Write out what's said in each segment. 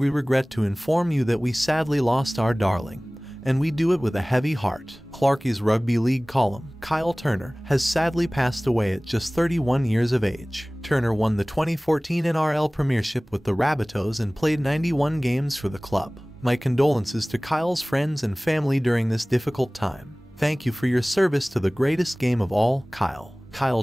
we regret to inform you that we sadly lost our darling, and we do it with a heavy heart. Clarkie's Rugby League column, Kyle Turner, has sadly passed away at just 31 years of age. Turner won the 2014 NRL Premiership with the Rabbitohs and played 91 games for the club. My condolences to Kyle's friends and family during this difficult time. Thank you for your service to the greatest game of all, Kyle. Kyle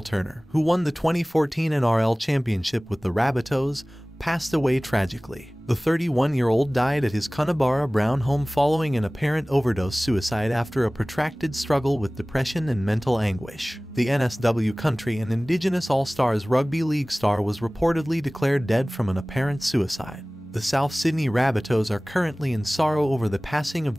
Turner, who won the 2014 NRL Championship with the Rabbitohs, passed away tragically. The 31-year-old died at his Coonabarabran home following an apparent overdose suicide after a protracted struggle with depression and mental anguish. The NSW Country and Indigenous All-Stars Rugby League star was reportedly declared dead from an apparent suicide. The South Sydney Rabbitohs are currently in sorrow over the passing of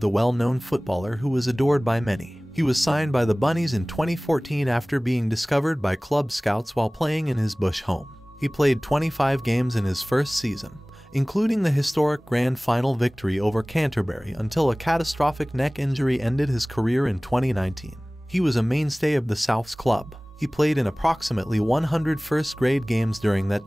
the well-known footballer who was adored by many. He was signed by the Bunnies in 2014 after being discovered by club scouts while playing in his bush home. He played 25 games in his first season, including the historic grand final victory over Canterbury until a catastrophic neck injury ended his career in 2019. He was a mainstay of the South's club. He played in approximately 100 first-grade games during that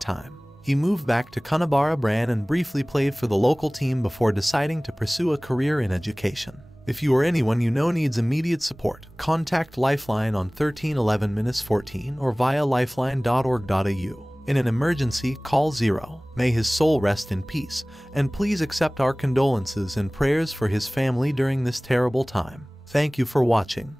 time. He moved back to Coonabarabran and briefly played for the local team before deciding to pursue a career in education. If you or anyone you know needs immediate support, contact Lifeline on 1311 14 or via lifeline.org.au. In an emergency, call zero. May his soul rest in peace, and please accept our condolences and prayers for his family during this terrible time. Thank you for watching.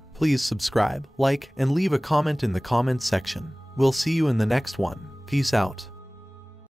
Please subscribe, like, and leave a comment in the comments section. We'll see you in the next one. Peace out.